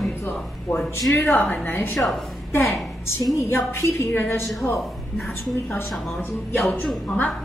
处女座，我知道很难受，但请你要批评人的时候，拿出一条小毛巾咬住，好吗？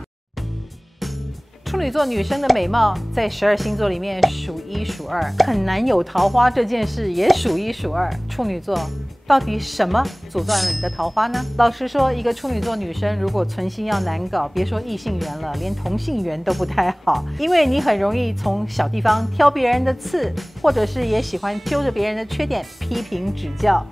处女座女生的美貌在十二星座里面数一数二，很难有桃花这件事也数一数二。处女座到底什么阻断了你的桃花呢？老实说，一个处女座女生如果存心要难搞，别说异性缘了，连同性缘都不太好，因为你很容易从小地方挑别人的刺，或者是也喜欢揪着别人的缺点批评指教。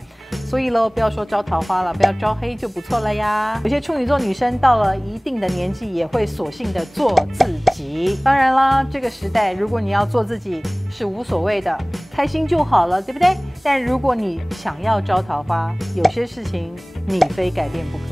所以喽，不要说招桃花了，不要招黑就不错了呀。有些处女座女生到了一定的年纪，也会索性的做自己。当然啦，这个时代如果你要做自己是无所谓的，开心就好了，对不对？但如果你想要招桃花，有些事情你非改变不可。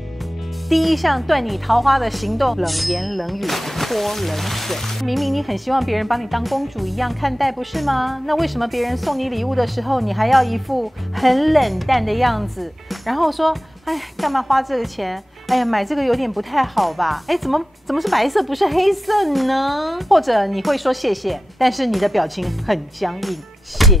第一项断你桃花的行动，冷言冷语泼冷水。明明你很希望别人把你当公主一样看待，不是吗？那为什么别人送你礼物的时候，你还要一副很冷淡的样子，然后说，哎，干嘛花这个钱？哎呀，买这个有点不太好吧？哎，怎么怎么是白色不是黑色呢？或者你会说谢谢，但是你的表情很僵硬，谢谢。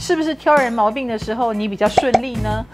是不是挑人毛病的时候你比较顺利呢？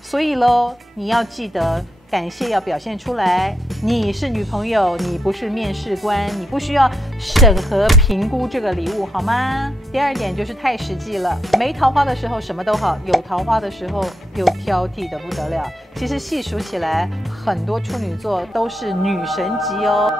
所以喽，你要记得感谢要表现出来。你是女朋友，你不是面试官，你不需要审核评估这个礼物，好吗？第二点就是太实际了。没桃花的时候什么都好，有桃花的时候又挑剔的不得了。其实细数起来，很多处女座都是女神级哦，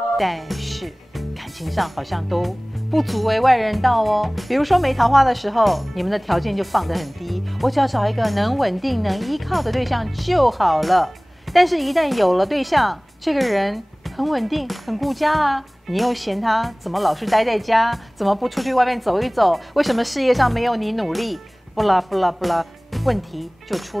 但是感情上好像都。不足为外人道哦。比如说没桃花的时候，你们的条件就放得很低，我只要找一个能稳定、能依靠的对象就好了。但是，一旦有了对象，这个人很稳定、很顾家啊，你又嫌他怎么老是待在家，怎么不出去外面走一走？为什么事业上没有你努力？不啦不啦不啦。问题就出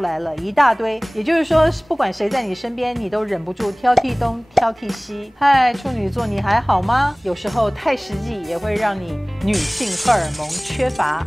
来了一大堆，也就是说，不管谁在你身边，你都忍不住挑剔东挑剔西。嗨，处女座，你还好吗？有时候太实际也会让你女性荷尔蒙缺乏，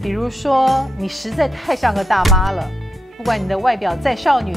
比如说你实在太像个大妈了，不管你的外表再少女，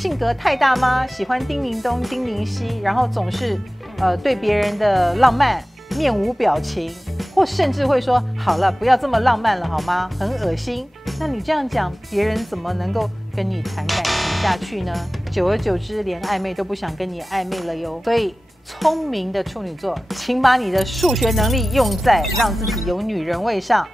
性格太大妈，喜欢叮咛东叮咛西，然后总是呃对别人的浪漫面无表情。或甚至会说：“好了，不要这么浪漫了，好吗？很恶心。”那你这样讲，别人怎么能够跟你谈感情下去呢？久而久之，连暧昧都不想跟你暧昧了哟。所以，聪明的处女座，请把你的数学能力用在让自己有女人味上，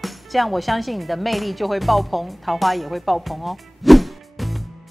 这样我相信你的魅力就会爆棚，桃花也会爆棚哦。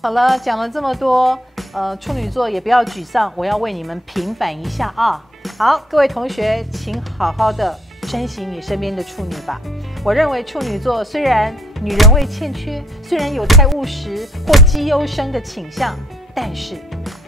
好了，讲了这么多，呃，处女座也不要沮丧，我要为你们平反一下啊。好，各位同学，请好好的。珍惜你身边的处女吧。我认为处女座虽然女人味欠缺，虽然有太务实或绩优生的倾向，但是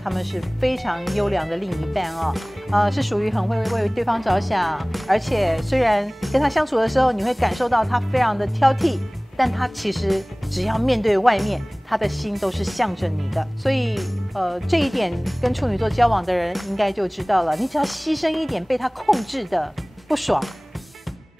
他们是非常优良的另一半哦。呃，是属于很会为对方着想，而且虽然跟他相处的时候，你会感受到他非常的挑剔，但他其实只要面对外面，他的心都是向着你的。所以，呃，这一点跟处女座交往的人应该就知道了。你只要牺牲一点被他控制的不爽。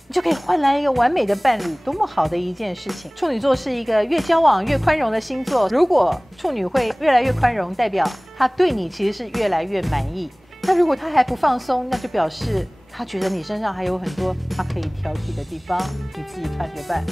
你就可以换来一个完美的伴侣，多么好的一件事情！处女座是一个越交往越宽容的星座。如果处女会越来越宽容，代表他对你其实是越来越满意。那如果他还不放松，那就表示他觉得你身上还有很多他可以挑剔的地方。你自己看着办。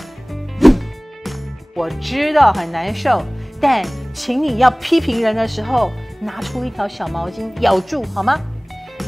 我知道很难受，但请你要批评人的时候，拿出一条小毛巾咬住好吗？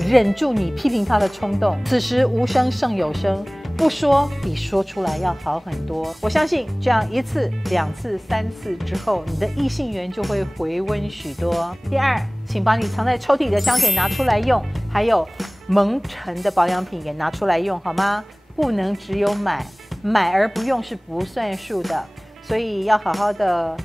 忍住你批评他的冲动。此时无声胜有声。不说比说出来要好很多。我相信这样一次、两次、三次之后，你的异性缘就会回温许多。第二，请把你藏在抽屉里的香水拿出来用，还有蒙尘的保养品也拿出来用，好吗？不能只有买，买而不用是不算数的。所以要好好的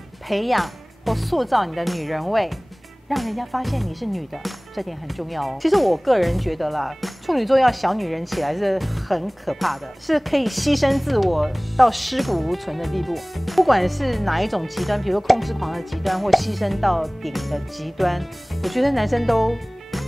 培养或塑造你的女人味。让人家发现你是女的，这点很重要哦。其实我个人觉得啦，处女座要小女人起来是很可怕的，是可以牺牲自我到尸骨无存的地步。不管是哪一种极端，比如说控制狂的极端，或牺牲到顶的极端，我觉得男生都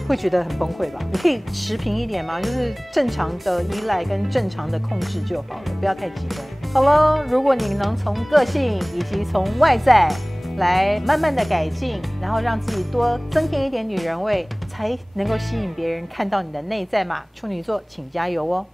会觉得很崩溃吧。你可以持平一点吗？就是正常的依赖跟正常的控制就好了，不要太极端。好了，如果你能从个性以及从外在。来慢慢的改进，然后让自己多增添一点女人味，才能够吸引别人看到你的内在嘛。处女座，请加油哦！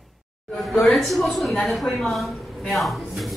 有有人吃过处女男的亏吗？没有。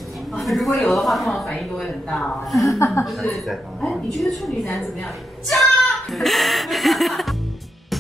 如果有的话，通常反应都会很大哦。就是，哎，你觉得处女男怎么样？渣。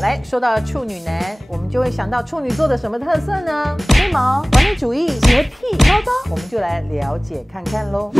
来说到处女男，我们就会想到处女座的什么特色呢？黑毛、完美主义、洁癖、唠叨，我们就来了解看看喽。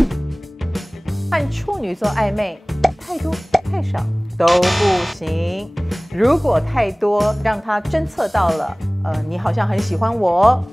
和处女座暧昧，太多太少都不行。如果太多，让他侦测到了，呃，你好像很喜欢我。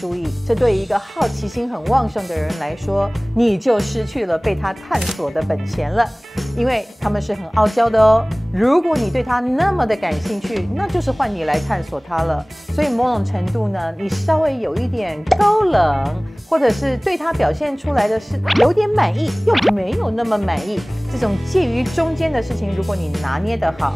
注意，这对一个好奇心很旺盛的人来说，你就失去了被他探索的本钱了，因为他们是很傲娇的哦。如果你对他那么的感兴趣，那就是换你来探索他了。所以某种程度呢，你稍微有一点高冷，或者是对他表现出来的是有点满意又没有那么满意，这种介于中间的事情，如果你拿捏得好，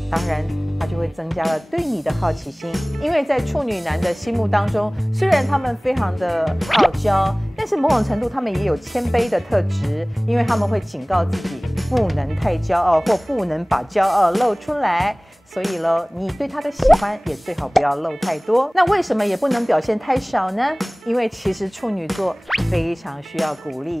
当然。他就会增加了对你的好奇心，因为在处女男的心目当中，虽然他们非常的傲娇，但是某种程度他们也有谦卑的特质，因为他们会警告自己不能太骄傲，或不能把骄傲露出来。所以喽，你对他的喜欢也最好不要露太多。那为什么也不能表现太少呢？因为其实处女座非常需要鼓励。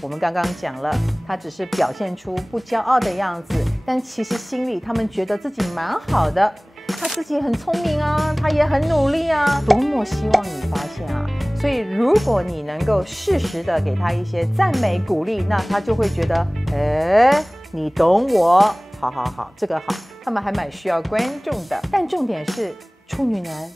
我们刚刚讲了，他只是表现出不骄傲的样子，但其实心里他们觉得自己蛮好的，他自己很聪明啊，他也很努力啊，多么希望你发现啊！所以如果你能够适时的给他一些赞美鼓励，那他就会觉得，哎，你懂我。好好好，这个好，他们还蛮需要观众的。但重点是，处女男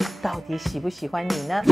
到底喜不喜欢你呢？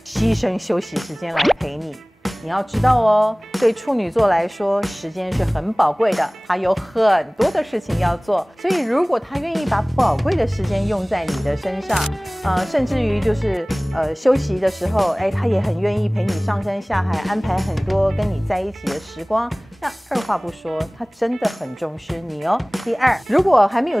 牺牲休息时间来陪你。你要知道哦，对处女座来说，时间是很宝贵的，他有很多的事情要做。所以，如果他愿意把宝贵的时间用在你的身上，呃，甚至于就是呃休息的时候，哎，他也很愿意陪你上山下海，安排很多跟你在一起的时光。那二话不说，他真的很重视你哦。第二，如果还没有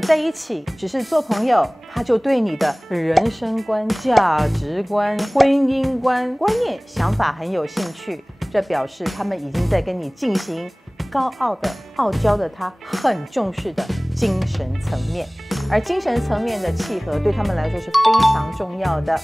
在一起，只是做朋友，他就对你的人生观、价值观、婚姻观、观念、想法很有兴趣。这表示他们已经在跟你进行高傲的、傲娇的，他很重视的精神层面，而精神层面的契合对他们来说是非常重要的。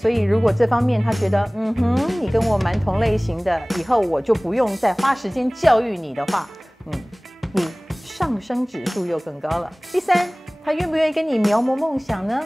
所以，如果这方面他觉得，嗯哼，你跟我蛮同类型的，以后我就不用再花时间教育你的话，嗯，你上升指数又更高了。第三，他愿不愿意跟你描摹梦想呢？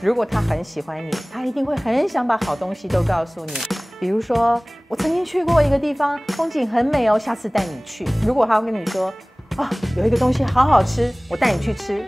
如果他很喜欢你，他一定会很想把好东西都告诉你。比如说，我曾经去过一个地方，风景很美哦，下次带你去。如果他要跟你说，啊，有一个东西好好吃，我带你去吃。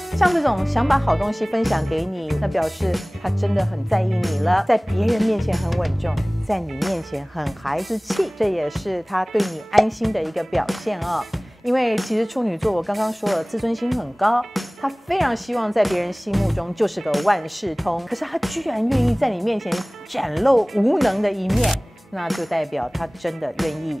像这种想把好东西分享给你，那表示他真的很在意你了，在别人面前很稳重，在你面前很孩子气，这也是他对你安心的一个表现哦。因为其实处女座，我刚刚说了，自尊心很高，他非常希望在别人心目中就是个万事通。可是他居然愿意在你面前展露无能的一面，那就代表他真的愿意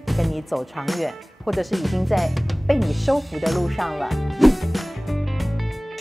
跟你走长远，或者是已经在被你收服的路上了。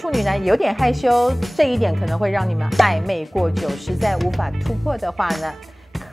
处女男有点害羞，这一点可能会让你们暧昧过久，实在无法突破的话呢，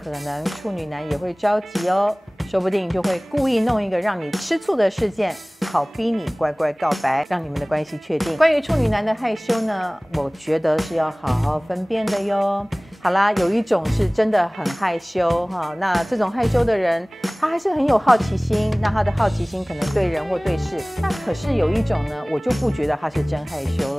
可能处女男也会着急哦。说不定就会故意弄一个让你吃醋的事件，好逼你乖乖告白，让你们的关系确定。关于处女男的害羞呢，我觉得是要好好分辨的哟。好啦，有一种是真的很害羞哈，那这种害羞的人，他还是很有好奇心，那他的好奇心可能对人或对事。那可是有一种呢，我就不觉得他是真害羞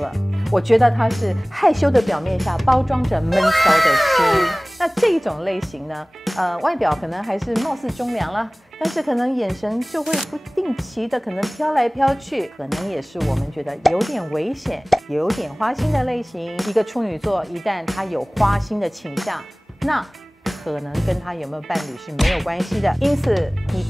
了，我觉得他是害羞的表面下包装着闷骚的心。那这一种类型呢，呃，外表可能还是貌似忠良了，但是可能眼神就会不定期的可能飘来飘去，可能也是我们觉得有点危险、有点花心的类型。一个处女座一旦他有花心的倾向，那可能跟他有没有伴侣是没有关系的。因此，你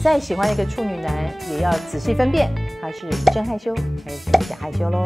再喜欢一个处女男，也要仔细分辨他是真害羞还是假害羞喽。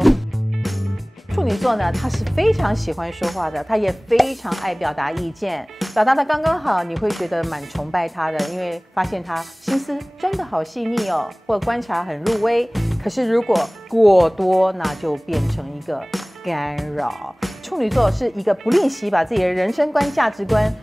处女座呢，他是非常喜欢说话的，他也非常爱表达意见，表达的刚刚好，你会觉得蛮崇拜他的，因为发现他心思真的好细腻哦，或观察很入微。可是如果过多，那就变成一个干扰。处女座是一个不练习把自己的人生观、价值观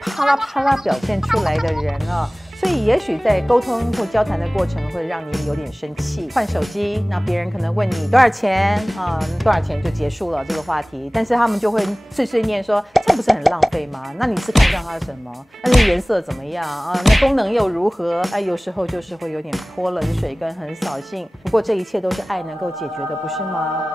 啪啦啪啦表现出来的人啊。所以也许在沟通或交谈的过程会让你有点生气。换手机，那别人可能问你多少钱啊？多少钱就结束了这个话题，但是他们就会碎碎念说，这不是很浪费吗？那你是看上它什么？那你颜色怎么样啊？那功能又如何？哎，有时候就是会有点泼冷水跟很扫兴。不过这一切都是爱能够解决的，不是吗？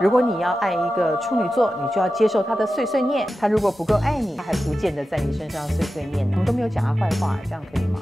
如果你要爱一个处女座，你就要接受他的碎碎念。他如果不够爱你，他还不见得在你身上碎碎念。我们都没有讲他坏话，这样可以吗？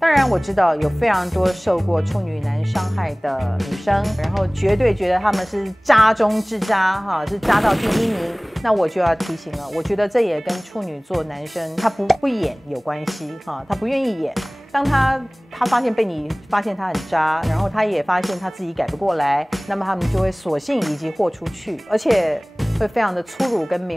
当然，我知道有非常多受过处女男伤害的女生，然后绝对觉得他们是渣中之渣，哈，是渣到第一名。那我就要提醒了，我觉得这也跟处女座男生他不不演有关系，哈，他不愿意演。当他他发现被你发现他很渣，然后他也发现他自己改不过来，那么他们就会索性以及豁出去，而且。会非常的粗鲁跟没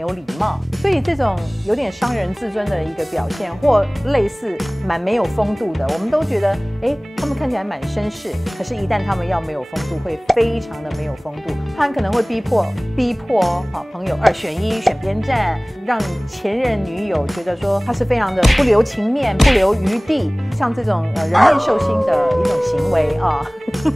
有礼貌，所以这种有点伤人自尊的一个表现，或类似蛮没有风度的，我们都觉得，哎，他们看起来蛮绅士，可是，一旦他们要没有风度，会非常的没有风度，他很可能会逼迫逼迫好朋友二选一选边站，让前任女友觉得说他是非常的不留情面、不留余地，像这种呃人面兽心的一种行为啊。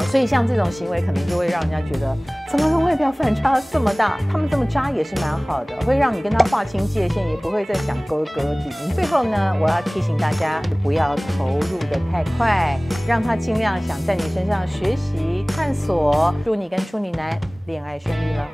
所以像这种行为，可能就会让人家觉得，怎么跟外表反差这么大？他们这么渣也是蛮好的，会让你跟他划清界限，也不会再想哥哥弟。最后呢，我要提醒大家，不要投入的太快，让他尽量想在你身上学习探索。祝你跟处女男恋爱顺利了。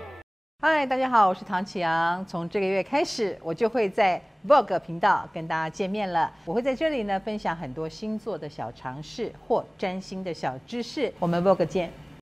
嗨，大家好，我是唐启阳。从这个月开始，我就会在 Vogue 频道跟大家见面了。我会在这里呢分享很多星座的小常识或占星的小知识。我们 Vogue 见。